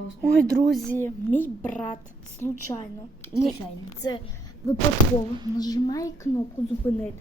знову Ой, друзі, мій брат случайно. Ні, Звичайно. це випадково нажимає кнопку зупинити.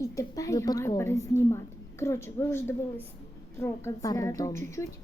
І тепер я Випадково. маю перезнімати. Коротше, ви вже дивились про канцелярію чуть-чуть.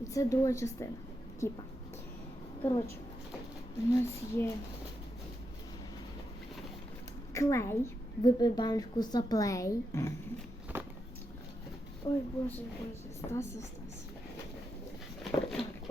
І це друга частина. Типа. Коротше, у нас є клей. Випий баночку заплей. Ой, боже, боже, Стаса, Стас.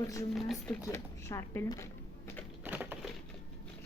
Отже, у нас тут є шарпелі.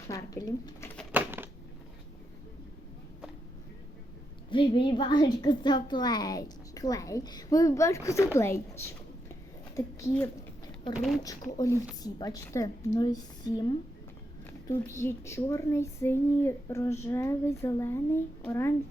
Шарпелі. Випий баночку заплей. Клей. Випий баночку заплей. Такі ручку олівці, бачите, 0,7. Тут є чорний, синій, рожевий, зелений, оранж,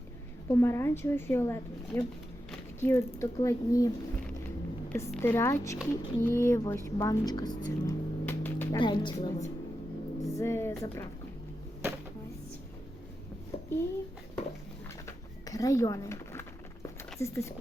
помаранчевий, фіолетовий. Є такі от докладні стирачки і ось баночка з цим. називається? З заправкою. Ось. І крайони. Це стиську.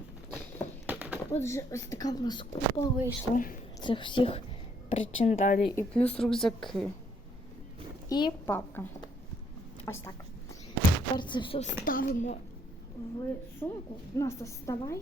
Отже, ось така в нас купа вийшла цих всіх причин далі. І плюс рюкзаки. І папка. Ось так. Тепер це все ставимо в сумку. Настя, вставай.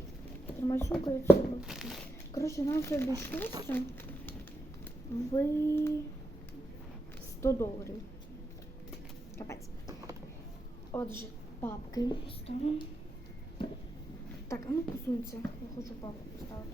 Тримай сумку і все. Коротше, нам це обійшлося в 100 доларів. Капець. Отже, папки ставимо. Так, а ну посунься. Я хочу папку поставити.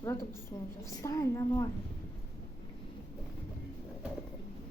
Куди ти посунься? Встань на ноги.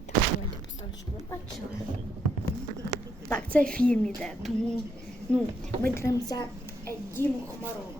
Так, давайте поставлю, щоб ви бачили. Так, це фільм іде, тому ну, ми дивимося е, Діму Хмарова.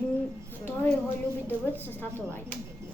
Хто його любить дивитися, ставте лайк.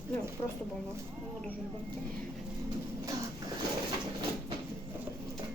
ну, просто бомба. Ну, дуже люблю. Так.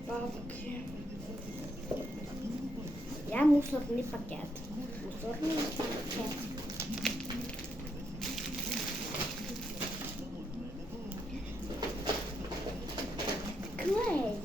Папки. Я мусорний пакет. Мусорний пакет. Клей.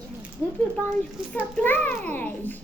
Випий баночку заплей.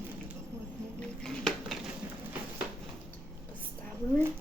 Поставили.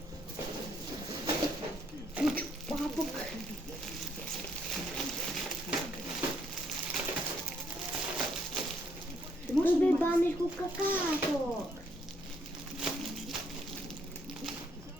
Кучу папок. Тобі баночку какашок.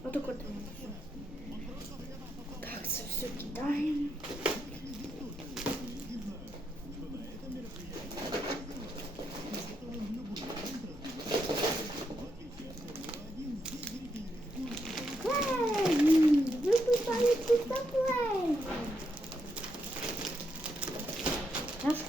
Отак от. Так, це все кидаємо.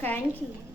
Thank you.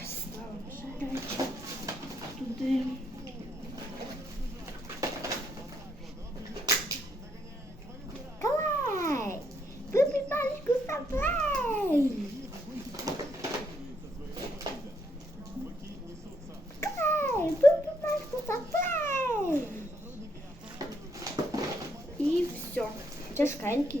Тяжкенький.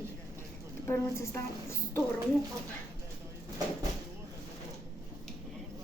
Тепер ми це ставимо в сторону.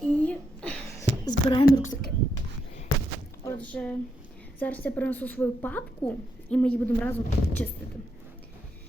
І збираємо рюкзаки. Отже, зараз я принесу свою папку і ми її будемо разом чистити.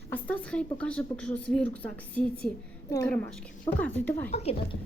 А Стас хай покаже поки що свій рюкзак, всі ці Ну. кармашки. Показуй, давай. Окей, доки.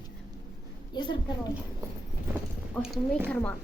Я зараз Коротше. Основний карман.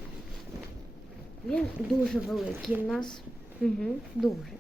Він дуже великий у нас. Угу, дуже.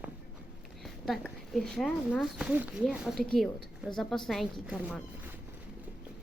Так, і ще в нас тут є отакий от запасненький карман.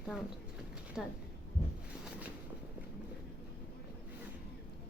Там от. Так.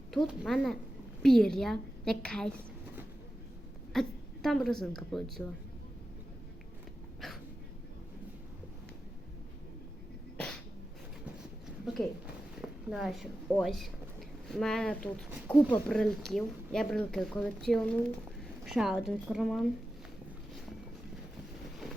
Тут в мене пір'я якесь. А там резинка полетіла. Окей. Далі. Ось. У мене тут купа брелків. Я брелки колекціоную. Ще один карман.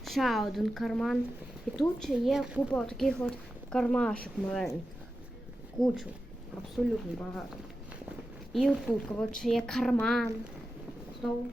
Ще один карман. І тут ще є купа таких от кармашок маленьких. Кучу. Абсолютно багато. І тут, коротше, є карман. Знову.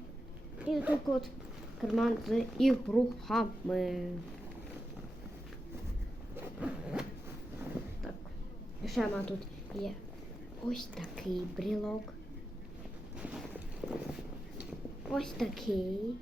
І тут от карман з ігрухами. Так. І ще в мене тут є ось такий брілок. Ось такий.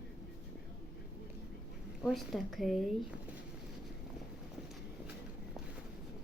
Ось такий.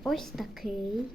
Ось такий.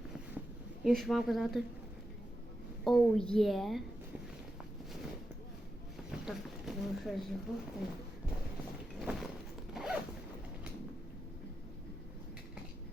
І що вам казати? Оу є. Так, ну що з його?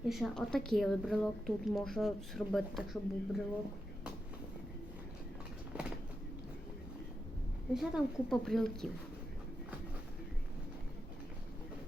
І ще отакий от брелок тут можна зробити так, щоб був брелок. І ще там купа брілків.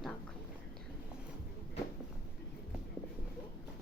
Так.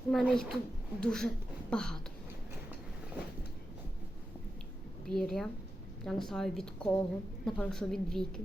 У мене їх тут дуже багато. Пір'я. Я не знаю від кого. Напевно, що від віки.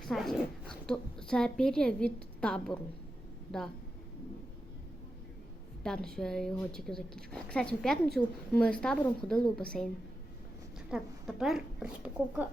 Кстати, хто це пір'я від табору. Да. В п'ятницю я його тільки закінчу. Кстати, в п'ятницю ми з табором ходили у басейн. Так, тепер розпаковка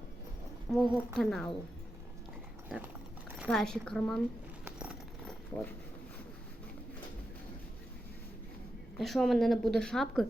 мого каналу. Так, перший карман. От. Якщо у мене не буде шапки,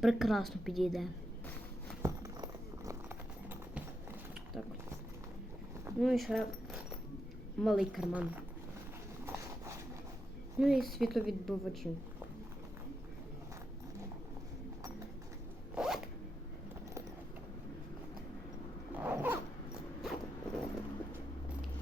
прекрасно підійде. Так. Ну і ще малий карман. Ну і світловідбивачі.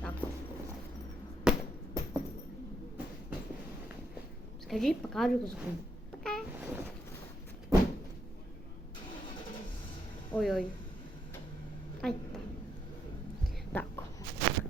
Так. Скажіть, покажу козаку. Ой-ой. Ай. Так.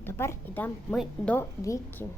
Тепер йдемо ми до Віки.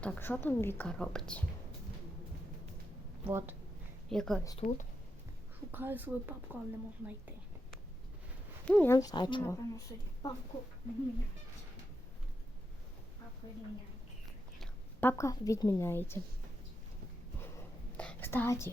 Так, що там Віка робить? От. Якась тут. Шукаю свою папку, але не можу знайти. Ну, я не знаю чого. папку. Папку відміняють. Папка відміняється. Кстати,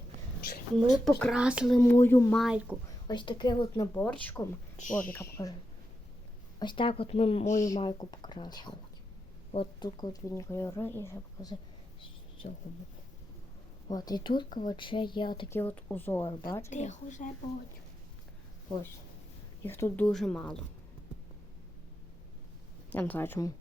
ми покрасили мою майку. Ось таким от наборчиком. О, Віка, покажи. Ось так от ми мою майку покрасили. От тут от відні кольори і ще покази з цього. От, і тут от ще є такий от узор, бачите? Тихо вже будь. Ось. Їх тут дуже мало. Я не знаю чому.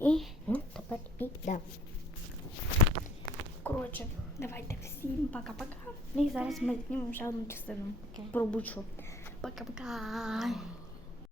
І ну, тепер підемо. Коротше, давайте всім пока-пока. І зараз ми знімемо ще одну частину. Про ไปกับกาย